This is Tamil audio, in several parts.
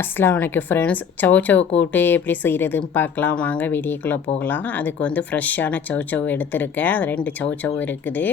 அஸ்லாம் வணக்கம் ஃப்ரெண்ட்ஸ். சவ் சவ் கூட்டு எப்படி செய்கிறதுன்னு பார்க்கலாம். வாங்க வீடியோக்குள்ளே போகலாம். அதுக்கு வந்து ஃப்ரெஷ்ஷான சவ் சவ் எடுத்திருக்கேன். அது ரெண்டு சவ் சவ் இருக்குது.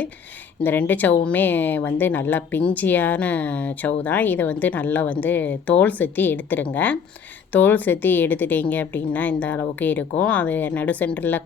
இந்த ரெண்டு சவுமே வந்து நல்லா பிஞ்சியான சவ் தான். இதை வந்து நல்லா வந்து தோல் செத்தி எடுத்துருங்க. தோல் செத்தி எடுத்துட்டீங்க அப்படின்னா இந்த அளவுக்கு இருக்கும். அது நடு சென்டரில்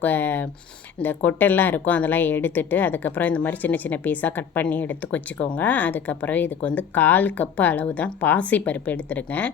இந்த கொட்டெல்லாம் இருக்கும். அதெல்லாம் எடுத்துட்டு அதுக்கப்புறம் இந்த மாதிரி சின்ன சின்ன பீஸாக கட் பண்ணி எடுத்து வச்சுக்கோங்க. அதுக்கப்புறம் இதுக்கு வந்து கால் கப்பு அளவு தான் பாசி பருப்பு எடுத்துருக்கேன்.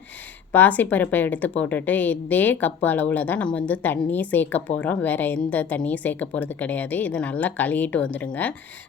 பாசிப்பருப்பை எடுத்து போட்டுட்டு இதே கப்பு அளவில் தான் நம்ம வந்து தண்ணி சேர்க்க போகிறோம் வேறு எந்த தண்ணியும் சேர்க்க போகிறது கிடையாது. இதை நல்லா கழுவிட்டு வந்துடுங்க.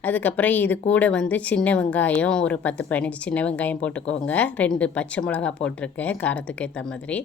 அதுக்கப்புறம் இது கூட வந்து சின்ன வெங்காயம் ஒரு பத்து பதினஞ்சு சின்ன வெங்காயம் போட்டுக்கோங்க. ரெண்டு பச்சை மிளகா போட்டிருக்கேன் காரத்துக்கு ஏற்ற மாதிரி.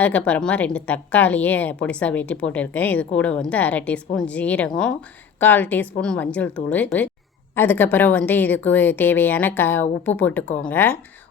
அதுக்கப்புறமா ரெண்டு தக்காளியே பொடிசாக வெட்டி போட்டிருக்கேன். இது கூட வந்து அரை டீஸ்பூன் ஜீரகம் கால் டீஸ்பூன் மஞ்சள் தூள். அதுக்கப்புறம் வந்து இதுக்கு தேவையான க உப்பு போட்டுக்கோங்க.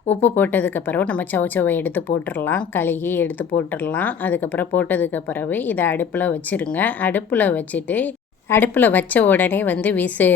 உப்பு போட்டதுக்கப்புறம் நம்ம சவச்சவை எடுத்து போட்டுடலாம் கழுகி எடுத்து போட்டுடலாம் அதுக்கப்புறம் போட்டதுக்கு பிறகு இதை அடுப்பில் வச்சுருங்க. அடுப்பில் வச்சுட்டு அடுப்பில் வச்ச உடனே வந்து விசு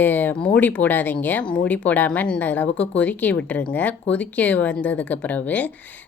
மூடி போடாதீங்க. மூடி போடாமல் இந்த அளவுக்கு கொதிக்க விட்டுருங்க. கொதிக்க வந்ததுக்கு பிறகு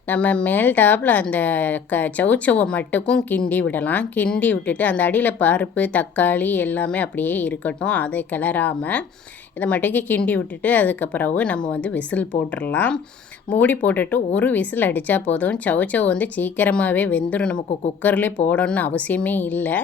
நம்ம மேல் டாப்பில் அந்த க சவுச்சவை மட்டுக்கும் கிண்டி விடலாம். கிண்டி விட்டுட்டு அந்த அடியில் பருப்பு தக்காளி எல்லாமே அப்படியே இருக்கட்டும். அதை கிளறாமல் இதை மட்டுக்கு கிண்டி விட்டுட்டு அதுக்கப்புறவு நம்ம வந்து விசில் போட்டுடலாம் மூடி போட்டுட்டு ஒரு விசில் அடித்தா போதும். சவுச்சவ் வந்து சீக்கிரமாகவே வெந்துடும் நமக்கு குக்கர்லேயே போடணும்னு அவசியமே இல்லை.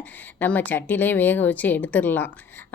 நம்ம சட்டிலே வேக வச்சு எடுத்துடலாம்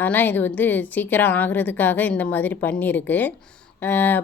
ஆனால் இது வந்து சீக்கிரம் ஆகிறதுக்காக இந்த மாதிரி பண்ணியிருக்கு.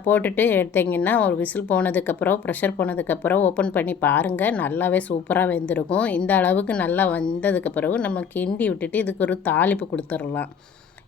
போட்டுட்டு எடுத்திங்கன்னா ஒரு விசில் போனதுக்கப்புறம் ப்ரெஷர் போனதுக்கப்புறம் ஓப்பன் பண்ணி பாருங்கள் நல்லாவே சூப்பராக வெந்திருக்கும். இந்த அளவுக்கு நல்லா வந்ததுக்கு பிறகு நம்ம கிண்டி விட்டுட்டு இதுக்கு ஒரு தாளிப்பு கொடுத்துடலாம்.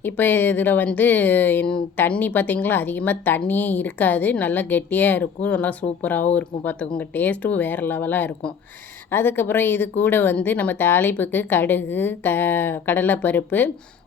இப்போ இதில் வந்து தண்ணி பார்த்திங்களா அதிகமாக தண்ணியே இருக்காது. நல்லா கெட்டியாக இருக்கும். நல்லா சூப்பராகவும் இருக்கும் பார்த்துக்கோங்க டேஸ்ட்டும் வேறு லெவலாக இருக்கும். அதுக்கப்புறம் இது கூட வந்து நம்ம தாளிப்புக்கு கடுகு க கடலைப்பருப்பு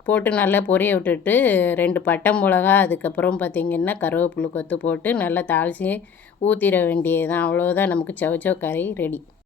போட்டு நல்லா பொரிய விட்டுட்டு ரெண்டு பட்டை மிளகா அதுக்கப்புறம் பார்த்திங்கன்னா கருவேப்பிலை கொத்து போட்டு நல்லா தாளித்து ஊற்றிட வேண்டியது தான் அவ்வளோதான் நமக்கு சவச்சோ கறி ரெடி